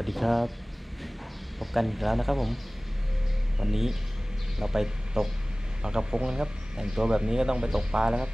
วัสดีครับ พบกันอีกแล้วนะครับผม วันนี้เราไปตกปลากระพงกันครับ แต่งตัวแบบนี้ก็ต้องไปตกปลาแล้วครับ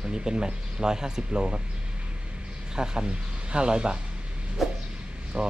วันนี้เป็นแมตช์ร้อยห้าสิบโลครับ ค่าคันห้าร้อยบาท ก็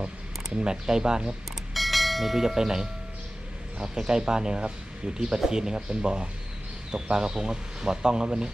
เป็นแมตช์ใกล้บ้านครับ ไม่รู้จะไปไหนเอาใกล้ๆบ้านเนี่ยนะครับ อยู่ที่ประทีนนะครับ เป็นบ่อตกปลากระพงครับ บ่อต้องครับวันนี้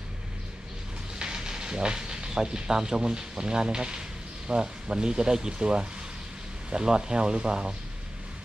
เดี๋ยวคอยติดตามชมผลงานนะครับ ว่าวันนี้จะได้กี่ตัว จะรอดแห้วหรือเปล่า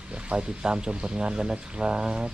เดี๋ยวคอยติดตามชมผลงานกันนะครับ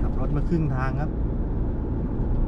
ขับรถมาครึ่งทางครับ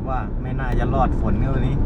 ว่าไม่น่าจะรอดฝนครับวันนี้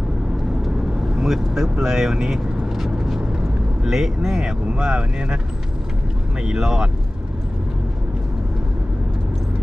มืดตึ๊บเลยวันนี้ เละแน่ผมว่าวันนี้นะ ไม่รอด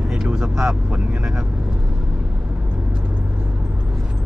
ให้ดูสภาพฝนกันนะครับ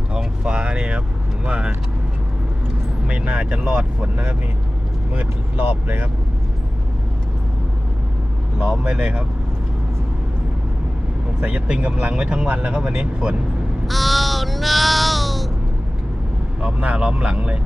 ท้องฟ้านี่ครับ ผมว่า ไม่น่าจะรอดฝนนะครับนี่มืดรอบเลยครับ ล้อมไว้เลยครับสงสัยจะตึงกำลังไว้ทั้งวันแล้วครับวันนี้ฝน Oh no! ล้อมหน้าล้อมหลังเลย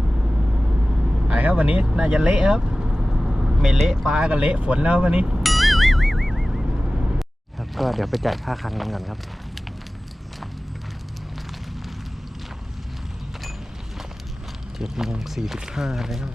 ไอ้ครับวันนี้น่าจะเละครับ ไม่เละปลาก็เละฝนแล้ววันนี้ ครับก็เดี๋ยวไปจ่ายค่าคันกันก่อนครับ เจ็ดโมงสี่สิบห้าแล้ว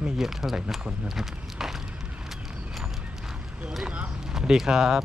ไม่เยอะเท่าไหร่นะคนนะครับ สวัสดีครับ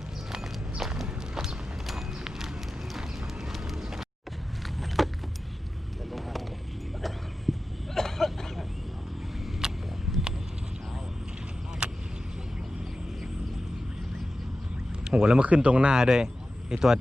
โห แล้วมาขึ้นตรงหน้าด้วยไอตัว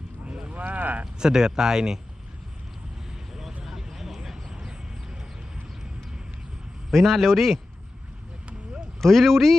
ว่าเสดือดตายนี่ เฮ้ยนาดเร็วดิ เฮ้ยเร็วดิ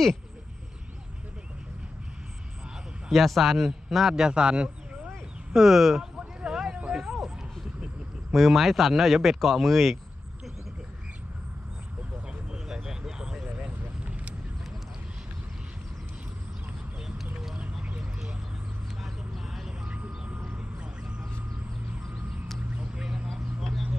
อย่าสันนาดอย่าสันเออ มือไม้สั่นนะเดี๋ยวเบ็ดเกาะมืออีก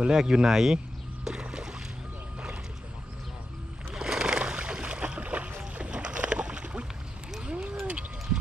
ตัวแรกอยู่ไหน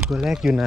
ตัวแรกอยู่ไหน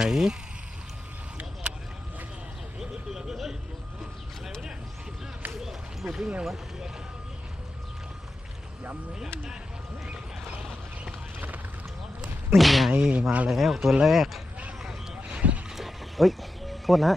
บุกยังไงวะย้ำเลยนี่ไง มาแล้วตัวแรก เอ้ย โทษนะ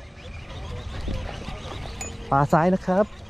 ปลาซ้ายนะครับ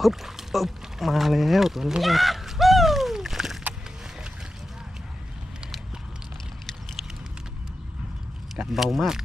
ฮึบอึบมาแล้วตัวแรกกัดเบามาก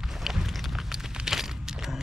อ่า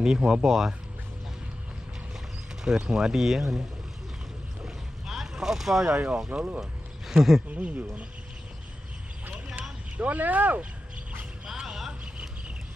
วันนี้หัวบ่อ เปิดหัวดีนะวันนี้ เขาเอาปลาใหญ่ออกแล้วหรือเปล่า มันเพิ่งอยู่นะโดนแล้ว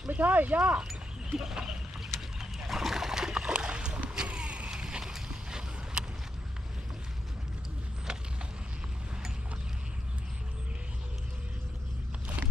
ไม่ใช่ย่า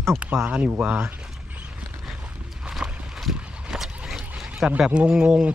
เอ้าปลานี่หว่า กัดแบบงงๆ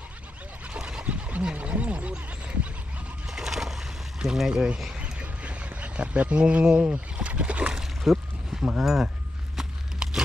ยังไงเอ่ยกัดแบบงงๆปึ๊บมา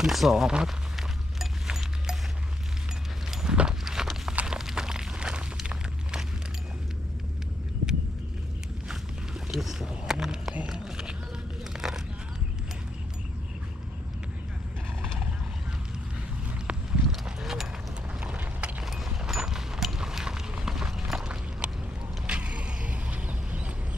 ที่สองครับที่สองแล้ว ต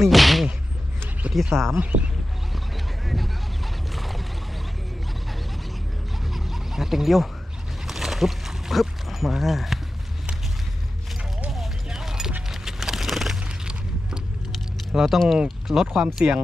นี่ไงตัว ที่สามงัดอย่งเดียวฮึบฮึบมาเราต้องลดความเสี่ยง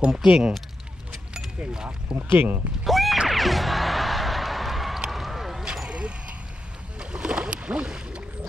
ผมเก่ง ผมเก่ง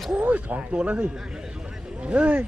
โอ้ยสองตัวแล้วสิเฮ้ย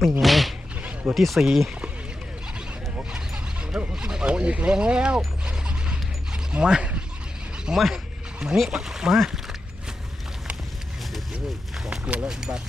นี่ไง ตัวที่สี่โอ้อีกแล้ว มา มา มานี่ มา สองตัวแล้วบัด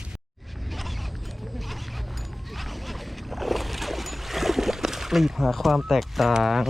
รีบหาความแตกต่าง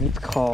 มิดคอ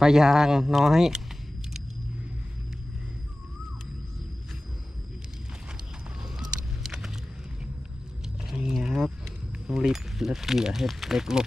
ปลายางน้อย นี่ครับต้องรีบลดเหยื่อให้เล็กลง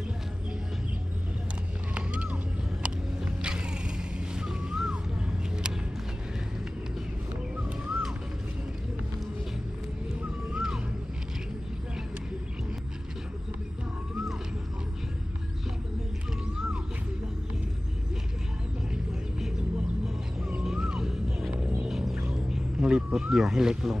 ต้องรีบลดเหยื่อให้เล็กลง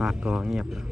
ปากกอเงียบแล้ว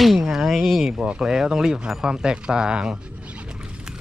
นี่ไง บอกแล้วต้องรีบหาความแตกต่าง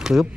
ปึ๊บ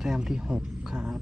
แต้มที่หกครับ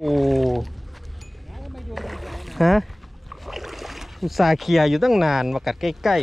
โอ้ ฮะ อุต ส่าห์เคลียร์อยู่ตั้งนานมากัดใกล้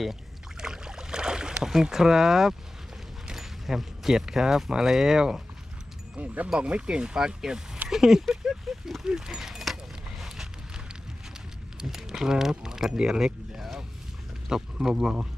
ๆ ขอบคุณครับแอมเจ็ดครับมาแล้ว นี่ถ้าบอกไม่เก่งปลาเก็บครับกัดเดียเล็กแล้วตบเบาๆ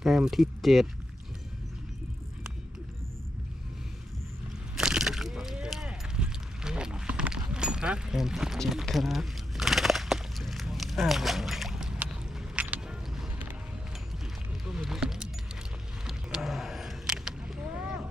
แต้มที่เจ็ด แต้มที่เจ็ดครับอ้าว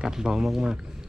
กัดเบามากๆ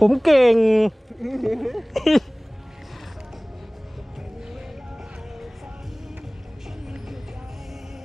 ผมเก่ง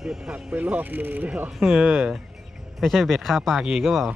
เด็ดหักไปรอบหนึ่งแล้วเออ ไม่ใช่เบ็ดคาปากอีกก็เปล่า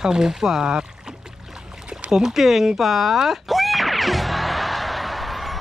ข้าวหมูปาก ผมเก่งป๋า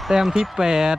ต้มที่แปด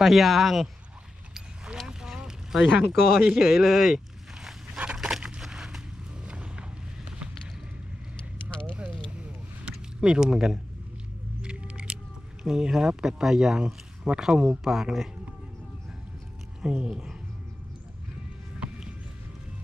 ปลายางปลายางกอเฉยเลยไม่รู้เหมือนกัน นี่ครับกัดปลายางวัดเข้ามุมปากเลยนี่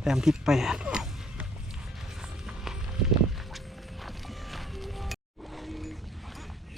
แต้มที่แปด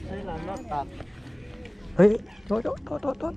ใช้หลังนอกตัด เฮ้ยโทษโทษโทษโทษโทษ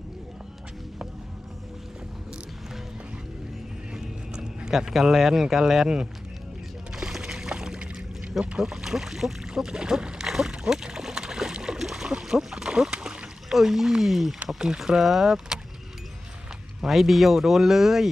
กัดกระแลนกระแลนปุ๊บปุ๊บปุ๊บปุ๊บปุ๊บปุ๊บปุ๊บปุ๊บปุ๊บปุ๊บปุ๊บเอ้ยขอบคุณครับไม้เดียวโดนเลย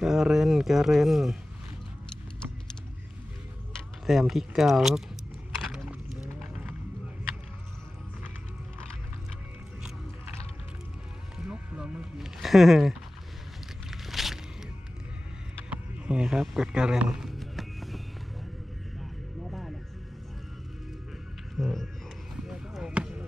กระเรนกระเรนแต้มที่เก้าครับ นี่ครับกดการเรน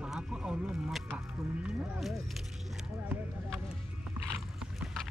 ป่าก็เอาร่มมาปักตรงนี้นะ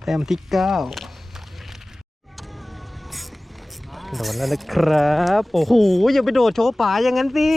แต้มที่เก้าโดดแล้วนะครับ โอ้โห อย่าไปโดดโชว์ป่าอย่างนั้นสิ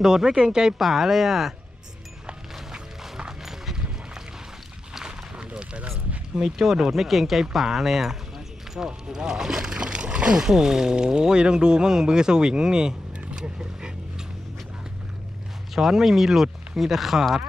โดดไม่เกรงใจป่าเลยอะ แล้วเหรอไม่โจ้โดดไม่เกรงใจป่าเลยอะโชคถูกแล้วเหรอโอ้โห ต้องดูมั่งมือสวิงนี่ ช้อนไม่มีหลุด มีแต่ขาด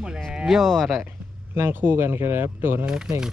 หมดแล้วยอดอะนั่งคู่กันครับ โดดแล้วนัดหนึ่ง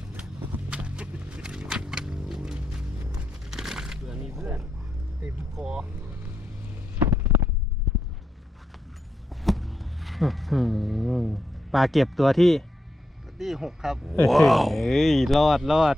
เผื่อมีเพื่อนติดคออื้อหือปลาเก็บตัวที่ ที่หกครับ เฮ้ย รอดรอด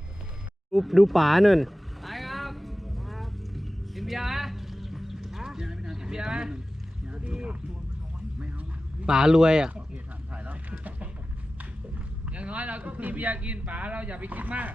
ดูดูป่านุ่นไปครับกินเบียร์ไหมกินเบียร์ไหมป่ารวยอะ อย่างน้อยเราก็มีเบียร์กินป๋าเราอย่าไปคิดมาก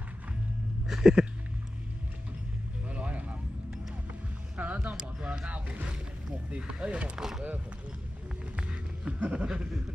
ร้อยร้อยเหรอครับแต่เราต้องบอกตัวละเก้าสิบหกสิบเอ้ยหกสิบเออหกสิบ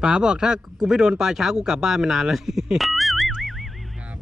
ป๋าบอกถ้ากูไม่โดนปลาช้ากูกลับบ้านไปนานแล้ว ครับ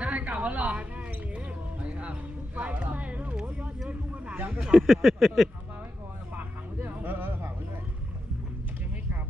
ได้กลับแล้วเหรอไปครับกลับแล้วเหรอเอาปลาไว้ก่อนฝากขังไว้ด้วยเออเออฝากไว้ด้วยยังไม่กลับ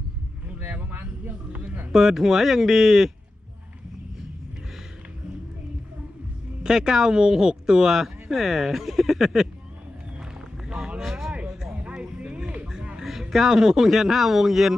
ดูแลประมาณเที่ยงคืนอะเปิดหัวอย่างดี แค่เก้าโมงหกตัวแหม เก้าโมงยันห้าโมงเย็น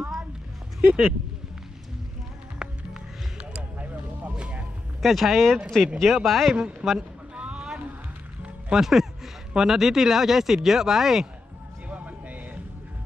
ก็ใช้สิทธิ์เยอะไปวันวันวันอาทิตย์ที่แล้วใช้สิทธิ์เยอะไป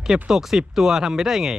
เก็บตกสิบตัวทำไปได้ไง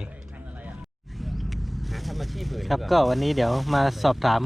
ครับก็วันนี้เดี๋ยวมาสอบถาม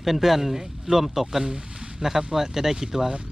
เพื่อนๆร่วมตกกันนะครับ ว่าจะได้กี่ตัวครับ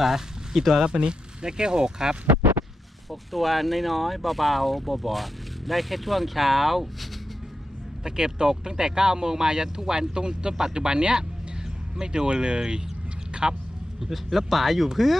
ป๋ากี่ตัวครับวันนี้ ได้แค่หกครับ หกตัวน้อยๆเบาๆบ่ๆได้แค่ช่วงเช้า ตะเก็บตกตั้งแต่เก้าโมงมายันทุกวันตรงจนปัจจุบันเนี้ยไม่โดนเลยครับ แล้วป๋าอยู่เพื่อ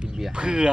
กินเบียร์เผื่อ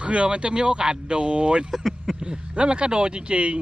เผื่อมันจะมีโอกาสโดน แล้วมันก็โดนจริง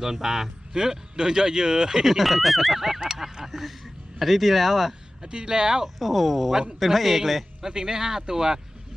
โดนปลาๆเฮ้ยโดนเยอะเยอะอาทิตย์ที่แล้วอะอาทิตย์ที่แล้ว โอ้โหวัเป็นพระเอกเลย มันสิงได้ห้าตัว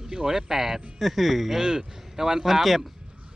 พี่โอได้แปดเอเอออแต่วันวันซ้ำเก็บ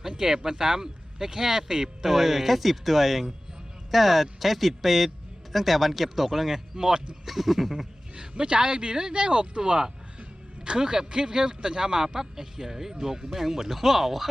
มันเก็บมันซ้ำได้แค่สิบเอตัวอเองแค่สิบตัวเองก็ใช้สิทธิ์ไปตั้งแต่วันเก็บตกแล้วไง หมดเมื่อเช้ายังดีได้ได้หกตัว คือกับคิดแค่ตอนเช้ามาปั๊บไอ้เหี้ยเอ้ยดวงกูแม่งหมดแล้วเปล่าวะ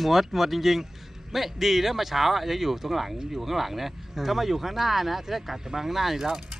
หมดหมดจริง ไม่ดีนะมาเช้าอะจะอยู่ตรงหลังอยู่ข้างหลังนะอืม ถ้ามาอยู่ข้างหน้านะที่ได้กัดแต่มาข้างหน้านี่แล้วอื้อ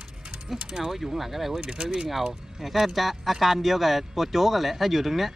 ไม่เอาไว้อยู่ข้างหลังก็ได้เว้ยเดี๋ยวค่อยวิ่งเอาๆก็จะอาการเดียวกับโปรโจกกันแหละ ถ้าอยู่ตรงเนี้ย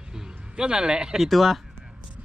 ก็นั่นแหละกี่ตัว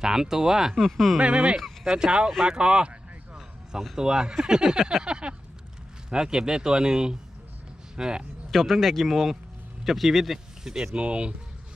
สามตัวอื้อหือไม่ไม่ไม่ตอนเช้าปลาคอสองตัว แล้วเก็บได้ตัวหนึ่งนั่นแหละจบตั้งแต่กี่โมง จบชีวิตเลยสิบเอ็ดโมง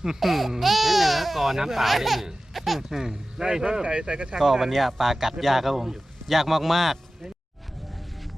อื้อหือนั่นเหนือกอน้ำเปล่าได้เนี่ยอื้อหือได้เพิ่ม ใส่ใส่กระชังก็วันเนี้ยปลากัดยากครับผม ยากมากๆ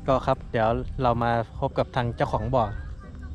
ก็ครับเดี๋ยวเรามาพบกับทางเจ้าของบ่อ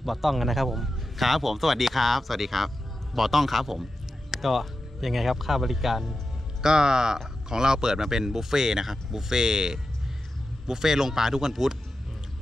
บ่อต้องกันนะครับ ผม ครับผมสวัสดีครับ สวัสดีครับบอต้องครับผม ก็ยังไงครับค่าบริการ ก็ของเราเปิดมาเป็นบุฟเฟ่ต์นะครับบุฟเฟ่ต์บุฟเฟ่ต์ลงปลาทุกวันพุธ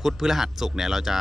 พุธพฤหัสศุกร์เนี่ยเราจะ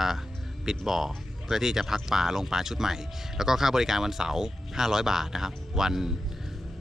ปิดบ่อเพื่อที่จะพักปลาลงปลาชุดใหม่ แล้วก็ค่าบริการวันเสาร์500 บาทนะครับ วัน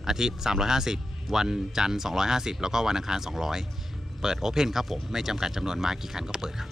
อาทิตย์ 350 วันจันทร์250 แล้วก็วันอังคาร 200 เปิดโอเพนครับผม ไม่จำกัดจำนวนมากี่คันก็เปิดครับ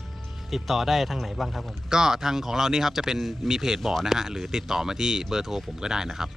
ติดต่อได้ทางไหนบ้างครับผม ก็ทางของเรานี่ครับจะเป็นมีเพจบ่อนะฮะ หรือติดต่อมาที่เบอร์โทรผมก็ได้นะครับ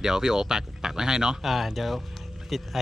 เดี๋ยวพี่โอปักปักไว้ให้เนาะอ่าเดี๋ยวติดไอ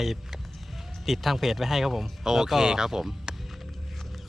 ติดทางเพจไว้ให้ครับผมโอแล้วเคก็ครับผม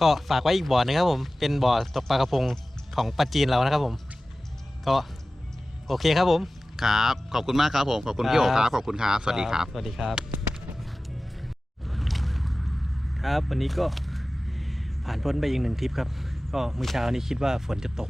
ก็ฝากไว้อีกบ่อนะครับผม เป็นบ่อตกปลากระพงของปลาจีนเรานะครับผม ก็โอเคครับผม ครับ ขอบคุณมากครับผม ขอบคุณพี่โอครับ ขอบคุณครับ สวัสดีครับ สวัสดีครับ ครับ วันนี้ก็ผ่านพ้นไปอีกหนึ่งทริปครับ ก็เมื่อเช้านี้คิดว่าฝนจะตก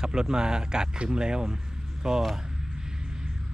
ขับรถมาอากาศครึ้มเลยครับผมก็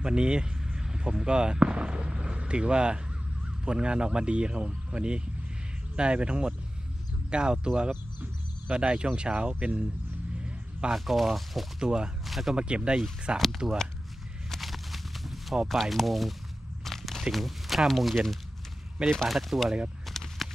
วันนี้ผมก็ถือว่าผลงานออกมาดีครับผมวันนี้ได้ไปทั้งหมด 9 ตัวครับ ก็ได้ช่วงเช้าเป็นปลากอ 6 ตัว แล้วก็มาเก็บได้อีก 3 ตัว พอบ่ายโมงถึงห้าโมงเย็น ไม่ได้ปลาสักตัวเลยครับ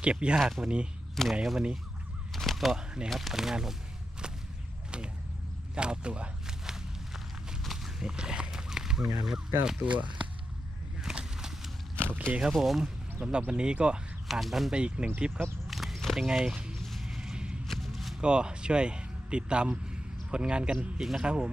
เก็บยากวันนี้ เหนื่อยครับวันนี้ ก็นี่ครับผลงานผมนี่เก้าตัวนี่ผลงานครับเก้าตัว โอเคครับผมสำหรับวันนี้ก็ผ่านพ้นไปอีกหนึ่งทริปครับ ยังไง ก็ช่วยติดตามผลงานกันอีกนะครับผม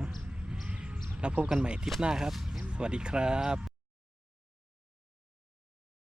แล้วพบกันใหม่ทริปหน้าครับ สวัสดีครับ